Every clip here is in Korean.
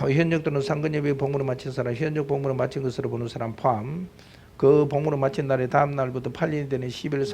어, 현역 또는 상근예비 복무를 마친 사람, 현역 복무를 마친 것으로 보는 사람 포함. 그 복무를 마친 날의 다음 날부터 8년이 되는 11월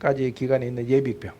31일까지의 기간에 있는 예비병.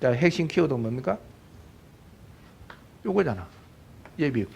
자, 핵심 키워드 뭡니까? 요거잖아. 예비병.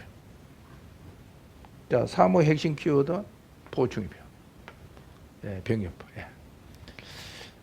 자, 사모 핵심 키워드 보충병. 예, 병역법. 예.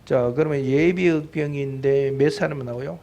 자, 그러면 예비병인데 몇 사람이 나와요?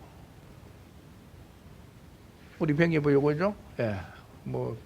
우리 병역법 요거죠? 예. 뭐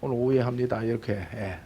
오늘 오후에 합니다. 이렇게. 예.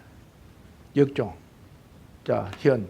역종. 자, 현,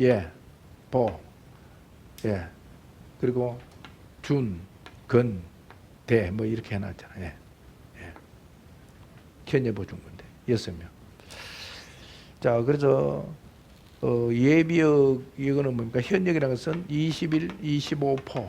예, 보, 예, 그리고 준, 근, 대, 뭐 이렇게 해놨잖아요. 예. 예. 현예보 준 건데, 여섯 명. 자, 그래서, 어, 예비역, 이거는 뭡니까? 현역이라는 것은 21, 25포.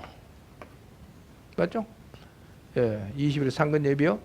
맞죠? 예, 21 상근 예비역,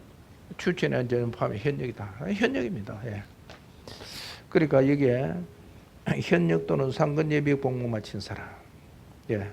추천에 안전은 포함해 현역이다. 현역입니다. 예. 그러니까 여기에 현역 또는 상근 예비역 복무 마친 사람. 예.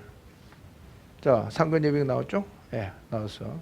자, 상근 예비역 나왔죠? 예, 나왔어.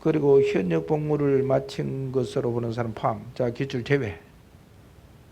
그리고 현역 복무를 마친 것으로 보는 사람 포함. 자, 기출 제외.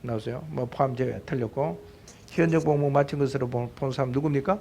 나왔어요. 뭐 포함 제외 틀렸고. 현역 복무 마친 것으로 본, 본 사람 누굽니까?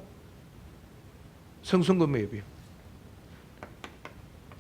성승근무 예비요.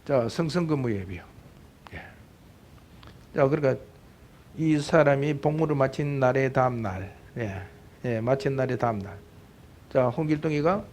자, 성승근무 예비요. 예. 자, 그러니까 이 사람이 복무를 마친 날의 다음 날, 예, 예, 마친 날의 다음 날. 자, 홍길동이가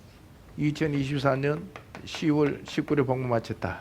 2024년 10월 19일에 복무 마쳤다.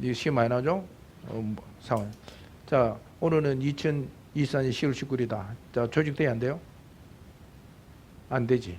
이 시험 많이 나오죠? 어, 뭐, 상황. 자, 오늘은 2024년 10월 19일이다. 자, 조직돼야 안 돼요? 안 되지.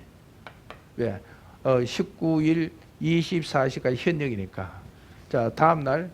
왜? 어, 19일 24시까지 현역이니까. 자, 다음 날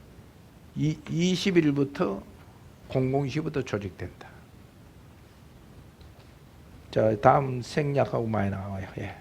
20일부터 공공시부터 조직된다. 자, 다음 생략하고 많이 나와요. 예.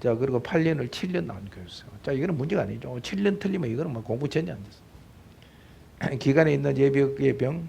자, 그리고 8년을 7년 나온 교육서. 자, 이거는 문제가 아니죠. 7년 틀리면 이거는 뭐 공부 전혀 안 됐어. 기간에 있는 예비역 예병,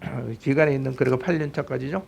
기간에 있는 그리고 8년 차까지죠.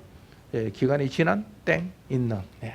예, 기간이 지난 땡 있는. 예.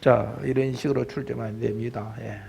자, 이런 식으로 출제만 됩니다. 예.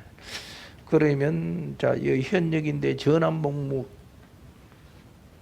그러면 자, 이 현역인데 전환 복무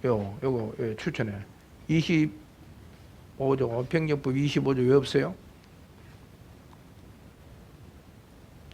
요, 요거 요, 추천해. 25조, 병력법 25조 왜 없어요?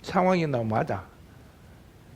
상황이 나면 맞아.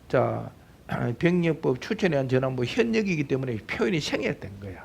자, 병력법 추천에 한 전환부 현역이기 때문에 표현이 생략된 거야.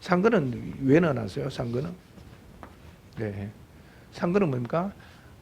상근은 왜 넣어놨어요? 상근은? 네. 상근은 뭡니까?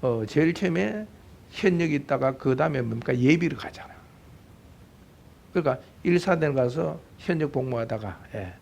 어, 제일 처음에 현역이 있다가 그 다음에 뭡니까? 예비를 가잖아. 그러니까 일사대 가서 현역 복무하다가 예.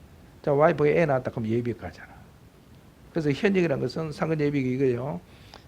자 와이프가 애 낳았다 그럼 예비 가잖아. 그래서 현역이라는 것은 상근 예비가 이거요.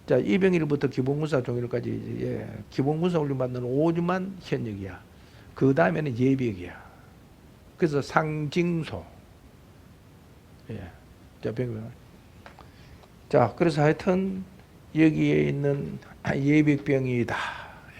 자 이병일부터 기본군사 종일까지 예. 기본군사 훈련 받는 5주만 현역이야. 그 다음에는 예비역이야. 그래서 상징소. 예. 자 병. 자 그래서 하여튼 여기에 있는 예비병이다.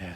예.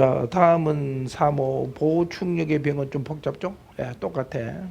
자, 다음은 3호 보충력의 병은 좀 복잡죠? 예, 똑같아.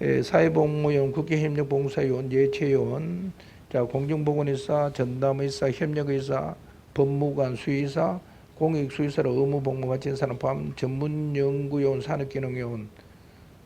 예, 사회복무원, 국회협력봉사위원, 예체위원, 자, 공정보건의사, 전담의사, 협력의사, 법무관, 수의사, 공익수의사로 의무복무 마친 사람 포함 전문연구요원, 산업기능요원,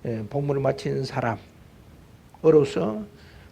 예, 복무를 마친 사람으로서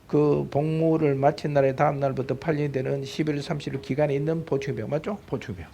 그 복무를 마친 날의 다음 날부터 8년이 되는 11월 30일 기간에 있는 보충병 맞죠? 보충병.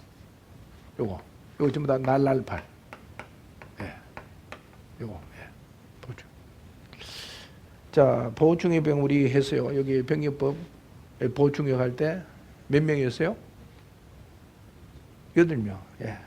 요거. 요거 전부 다 날날팔. 예. 요거. 예. 보충. 자, 보충의 병 우리 했어요. 여기 병역법 보충역 할 때 몇 명이었어요? 여덟 명. 예.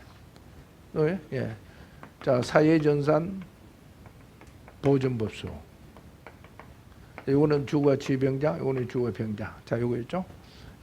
예. 예. 자, 사회전산 보존법수. 이거는 주거 지병자, 이거는 주거 병자. 자, 요거 있죠?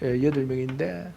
예, 여덟 명인데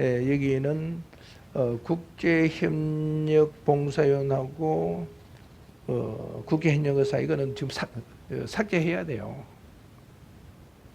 예, 여기는 어, 국제협력봉사위원하고 어, 국회협력의사 이거는 지금 삭, 어, 삭제해야 돼요.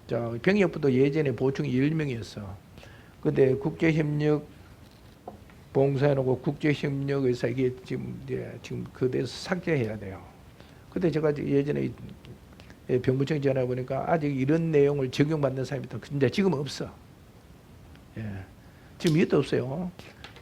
자, 병역부도 예전에 보충이 10명이었어. 근데 국제협력 봉사위원하고 국제협력의사 이게 지금 예, 지금 그대에서 삭제해야 돼요. 근데 제가 예전에 예, 병무청 전화 보니까 아직 이런 내용을 적용받는 사람이 더 근데 지금 없어. 예. 지금 이것도 없어요.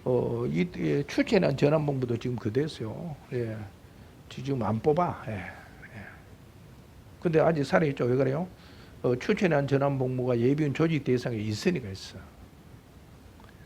어, 이 예, 출제난 전환본부도 지금 그대로요. 예. 지금 안 뽑아. 예. 예. 근데 아직 살아있죠. 왜 그래요? 어, 출제난 전환본부가 예비군 조직 대상에 있으니까 있어.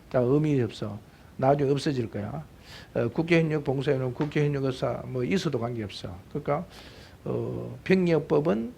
자, 의미 없어. 나중에 없어질 거야. 어, 국제협력 봉사에는 국제협력 의사 뭐 있어도 관계없어. 그러니까 어, 병력법은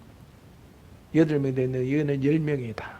여덟 명 되는 이거는 열 명이다.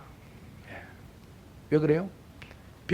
예. 왜 그래요?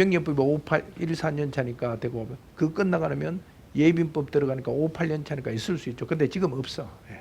병력법이 58, 1, 4년 차니까 되고 그 끝나가면 예빈법 들어가니까 5, 8년 차니까 있을 수 있죠. 근데 지금 없어. 예.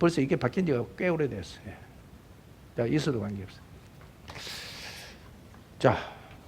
벌써 이게 바뀐 지가 꽤 오래됐어. 예. 자, 있어도 관계없어. 자,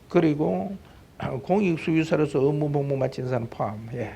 그리고 공익수유사로서 업무 복무 마친 사람 포함. 예.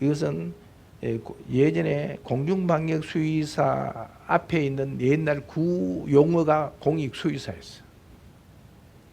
이것은 예, 고- 예전에 공중방역수의사 앞에 있는 옛날 구 용어가 공익수의사였어.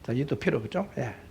자, 이도 필요 없죠? 예.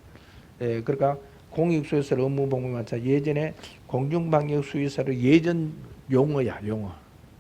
예, 그러니까 공익수의사 업무 복무 마찬 예전에 공중방역수의사로 예전 용어야, 용어.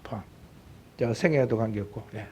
포함. 자, 생애와도 관계없고. 예.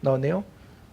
나왔네요.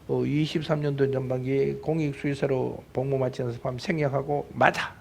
어, 23년도 전반기 공익수의사로 복무 마치는 사람 생략하고 맞아.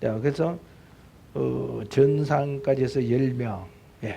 자, 그래서 어, 전상까지 해서 10명. 예.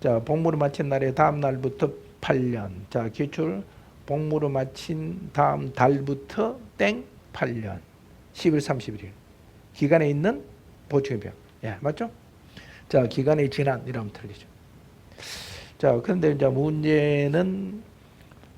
자, 복무를 마친 날에 다음 날부터 8년. 자, 기출 복무를 마친 다음 달부터 땡 8년. 10일 31일. 기간에 있는 보충병. 예, 맞죠? 자, 기간이 지난 이러면 틀리죠. 자, 그런데 이제 문제는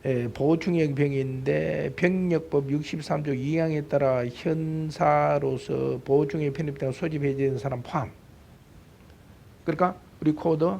예, 보충형 병인데 병력법 63조 2항에 따라 현사로서 보충에 편입된 소집 해제된 사람 포함. 그러니까 우리 코드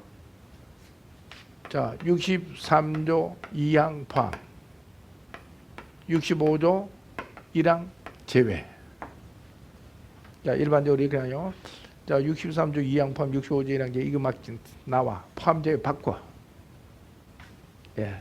자 63조 2항 포함, 65조 1항 제외. 자 일반적으로 이렇게 하요. 자 63조 2항 포함, 65조 1항 제외 이거 막 나와 포함 제외 바꿔. 예.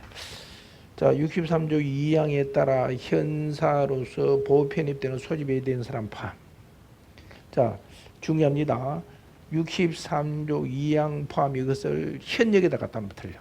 자, 63조 2항에 따라 현사로서 보호 편입되는 소집에 대한 사람 포함. 자, 중요합니다. 63조 2항 포함 이것을 현역에다 갖다 틀려.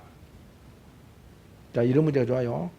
자, 이런 문제가 좋아요.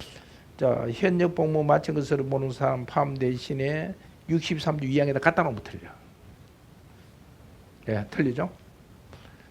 자, 현역 복무 마친 것으로 보는 사람 포함 대신에 63조 2항에다 갖다 놓으면 틀려. 예, 틀리죠?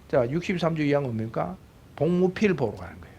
자, 63조 2항은 뭡니까? 복무필 보러 가는 거예요.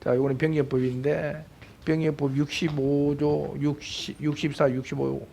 자, 이거는 병력법인데 병력법 65조 60, 64, 65,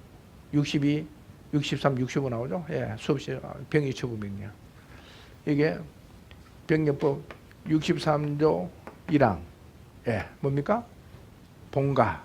62, 63, 65 나오죠? 예, 수업시 병역 처분 명령. 이게 병력법 63조 1항. 예, 뭡니까? 본가.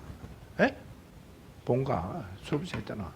예? 본가. 수업시 했잖아.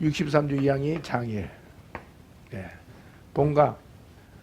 63조 2항이 장일. 예. 본가.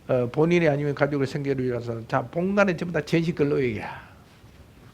어, 본인이 아니면 가족을 생계로 위해서 자 본관은 전부 다 전시 근로역이야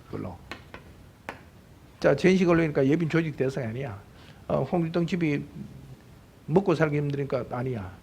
근로 자 전시 근로니까 예빈 조직 대상이 아니야 어, 홍길동 집이 먹고 살기 힘드니까 아니야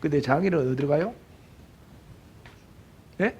근데 장일은 어디로 가요? 예?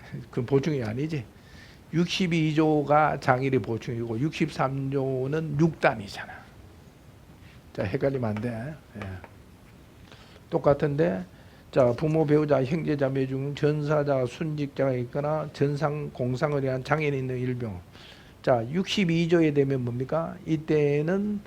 그 보충이 아니지 62조가 장일의 보충이고 63조는 6단이잖아. 자 헷갈리면 안 돼. 예. 똑같은데 자 부모 배우자 형제 자매 중 전사자 순직자가 있거나 전상 공상을 위한 장애인 있는 일병. 자 62조에 되면 뭡니까? 이때는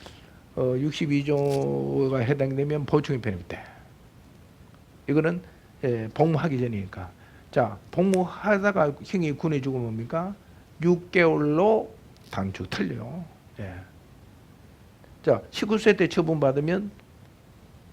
어, 62조가 해당되면 보충이 편입돼. 이거는 예, 복무하기 전이니까 자 복무하다가 형이 군에 죽으면 뭡니까 6개월로 당축 틀려요 예. 자 19세 때 처분받으면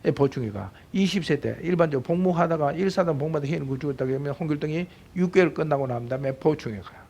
예, 보충이가 20세 때 일반적으로 복무하다가 1사단 복무하다 희는 죽었다고 하면 홍길동이 6개월 끝나고 난 다음에 보충에 가요.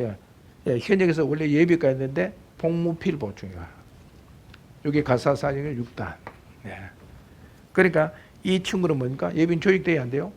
예. 예, 현역에서 원래 예비가 있는데 복무필 보충에 가요. 이게 가사사령의 6단. 예. 그러니까 이 친구는 뭡니까? 예빈 조직돼야 안 돼요?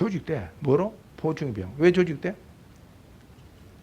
조직돼. 뭐로? 보충병. 왜 조직돼?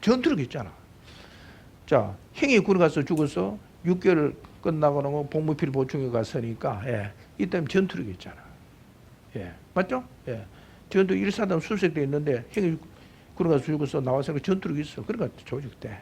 전투력 있잖아. 자, 형이 군 가서 죽어서 6개월 끝나고 나고 복무필 보충에 갔으니까 예. 이때면 전투력이 있잖아. 예. 맞죠? 예. 전투 1사단 수색돼 있는데 형이 그런 가서 죽어서 나와서 전투력이 있어. 그러니까 조직돼.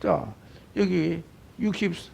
자, 여기 63조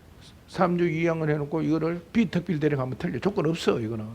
2항을 해놓고 이거를 비특필 대령하면 틀려. 조건 없어, 이거는.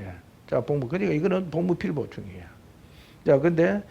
예. 자, 복무. 그러니까 이거는 복무필 보충이야. 자, 근데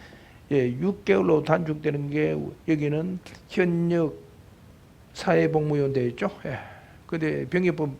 예, 6개월로 단축되는 게 여기는 현역 사회복무요원 되어 있죠. 예. 근데 병역법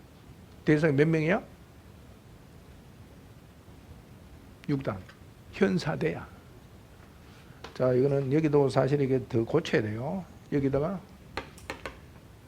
대상이 몇 명이야? 6단. 현사대야. 자, 이거는 여기도 사실 이게 더 고쳐야 돼요. 여기다가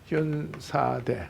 현사대.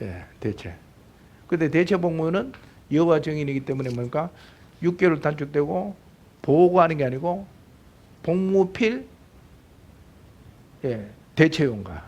예, 대체. 근데 대체 복무는 여가 정인이기 때문에 뭔가 6개월 단축되고 보고하는 게 아니고 복무필 예, 대체요원가.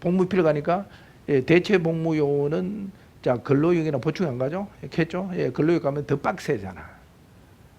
복무필 가니까 예, 대체 복무요원은 자 근로역이나 보충 안 가죠? 했죠? 예, 근로역 가면 더 빡세잖아.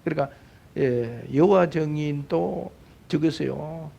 그러니까 예, 여가 정인도 적었어요.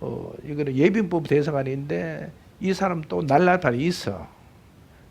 어, 이거는 예빈법 아닌데 이 사람 또 날라다리 있어.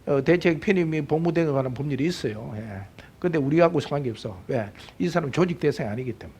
어, 대책 편입이 복무대에 관한 법률이 있어요. 예. 근데 우리하고 상관이 없어. 왜? 이 사람 조직 대상이 아니기 때문에.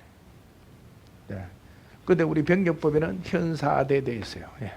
예. 근데 우리 병력법에는 현사대 돼 있어요. 예.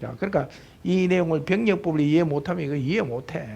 자, 그러니까 이 내용을 병력법을 이해 못하면 이거 이해 못해.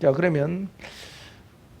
자, 그러면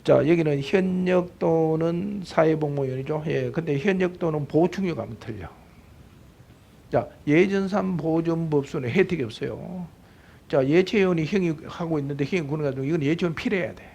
자, 여기는 현역 또는 사회복무원이죠. 예. 근데 현역 또는 보충역 하면 틀려. 자, 예전산 보존법수는 혜택이 없어요. 자, 예체원이 형이 하고 있는데 형이 구는 가지고 이건 예체원 필요해야 돼.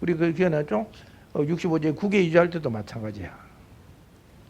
우리 그 기억나죠? 어, 65제 국외 유지할 때도 마찬가지야.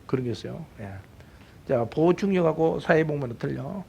그런 게 있어요. 예. 자, 보충역하고 사회복무는 틀려.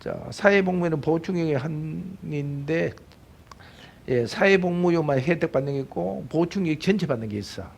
자, 사회복무는 보충역의 한인데 예, 사회복무요만 혜택 받는 게 있고 보충역 전체 받는 게 있어.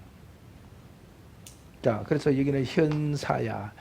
자, 그래서 여기는 현사야.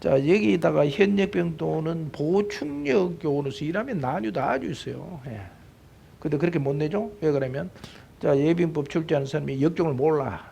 자, 여기다가 현역병 또는 보충역 요원으로서 일하면 난이도 아주 있어요. 예. 근데 그렇게 못 내죠? 왜 그러면? 자, 예빈법 출제하는 사람이 역종을 몰라.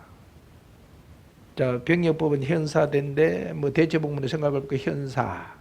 자, 병역법은 현사된데 뭐 대체복무는 생각할 거 현사.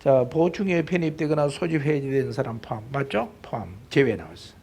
자, 보충에 편입되거나 소집 해지된 사람 포함. 맞죠? 포함. 제외 나왔어.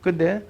근데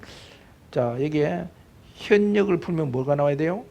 자, 여기에 현역을 풀면 뭐가 나와야 돼요?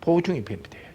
보충이 편입돼야지.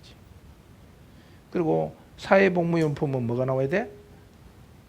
그리고 사회복무원 풀면 뭐가 나와야 돼?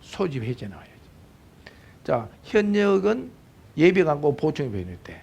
소집 해제 나와야지. 자, 현역은 예비 광고 보충이 편입돼.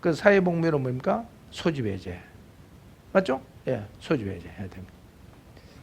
그 사회복무원은 뭡니까? 소집 해제. 맞죠? 예, 소집 해제 해야 됩니다.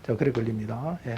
자, 그래 걸립니다. 예.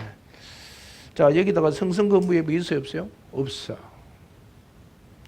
자, 여기다가 성선거무예비 있어요, 없어요? 없어.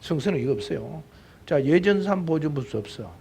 성선은 이거 없어요. 자, 예전산 보존법수 없어.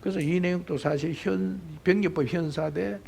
그래서 이 내용도 사실 현, 병력법 현사대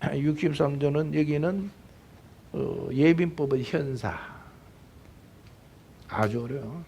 63조는 여기는 어, 예빈법의 현사. 아주 어려워.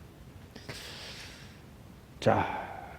자,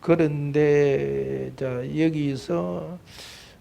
그런데 자 여기서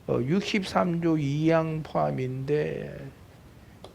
어, 63조 2항 포함인데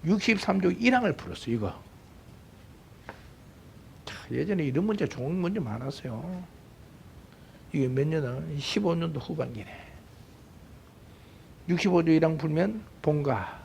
63조 1항을 풀었어 이거. 자, 예전에 이런 문제 좋은 문제 많았어요. 이게 몇 년은 15년도 후반기네. 65조 1항 풀면 본가.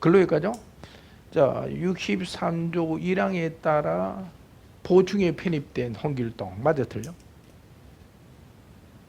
근로역가죠? 자, 63조 1항에 따라 보충에 편입된 홍길동 맞아 틀려?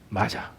맞아.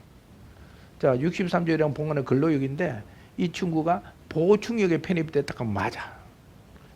자, 63조 1항 본가는 근로역인데 이 친구가 보충역에 편입됐다 면 맞아.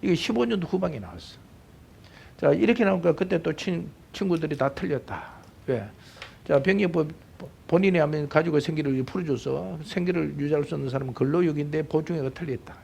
이게 15년도 후반에 나왔어. 자, 이렇게 나오니까 그때 또 친, 친구들이 다 틀렸다. 왜? 자, 병역법 본인이 하면 가지고 생계를 풀어줘서 생계를 유지할 수 있는 사람은 근로역인데 보충액가 틀렸다.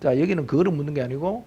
자 여기는 그거를 묻는 게 아니고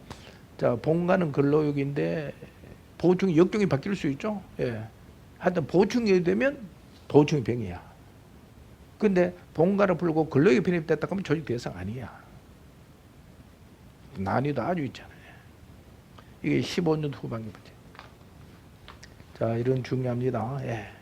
자 본가는 근로역인데 보충 역종이 바뀔 수 있죠. 예. 하여튼 보충이 되면 보충이 병이야. 근데 본가를 풀고 근로역에 편입됐다 그러면 조직 대상 아니야. 난이도 아주 있잖아요. 이게 15년 후반기 문제. 자 이런 중요합니다. 예.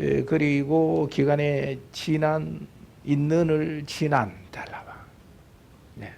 예, 그리고 기간에 지난 있는을 지난 달라봐. 네.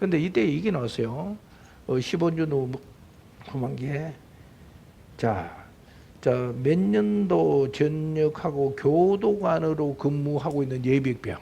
근데 이때 이게 나왔어요. 어, 15년 후 후반기에 자, 자, 몇 년도 전역하고 교도관으로 근무하고 있는 예비병.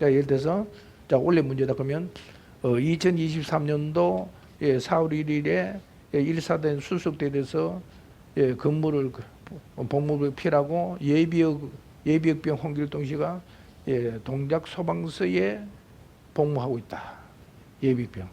자, 예를 들어서 자, 원래 문제다 그러면 어, 2023년도 예, 4월 1일에 예, 일사된 수석대에서 예, 근무를 그, 복무를 피하고 예비역 예비역병 홍길동 씨가 예, 동작 소방서에 복무하고 있다. 예비병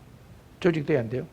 조직돼야 안 돼요?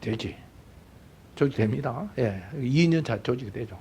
되지. 조직됩니다. 예. 2년 차 조직이 되죠.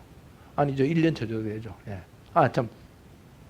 아니죠. 1년 차 조직이 되죠. 예. 아, 참.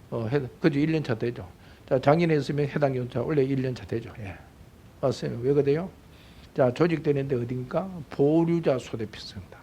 어, 해, 그죠. 1년 차 되죠. 자, 작년에 있으면 해당 연차 원래 1년 차 되죠. 예. 맞어요. 왜 그래요? 자, 조직되는데 어딘가? 보류자 소대필성다.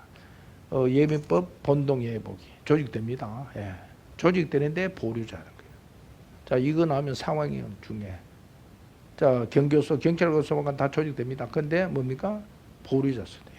어, 예민법 본동 예보기. 조직됩니다. 예. 조직되는데 보류자는 거예요. 자, 이거 나오면 상황이 중요해. 자, 경교소, 경찰과 소방관 다 조직됩니다. 근데 뭡니까? 보류자 소대.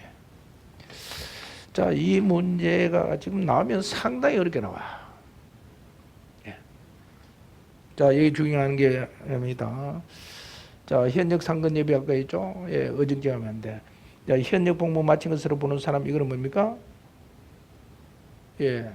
자, 이 문제가 지금 나오면 상당히 어렵게 나와. 예. 자, 여기 중요한 게 뭡니다. 자, 현역 상근 예비 아까 있죠? 예, 어정쩡하면 안 돼. 자, 현역 복무 마친 것으로 보는 사람 이거는 뭡니까? 예.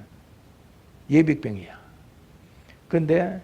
예비병이야. 근데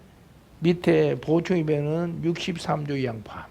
밑에 보충입에는 63주 이상 포함.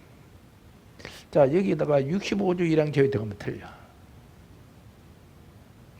자, 여기다가 65주 이상 제외 들어가면 틀려.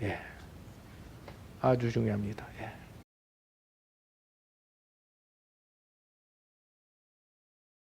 예. 아주 중요합니다. 예.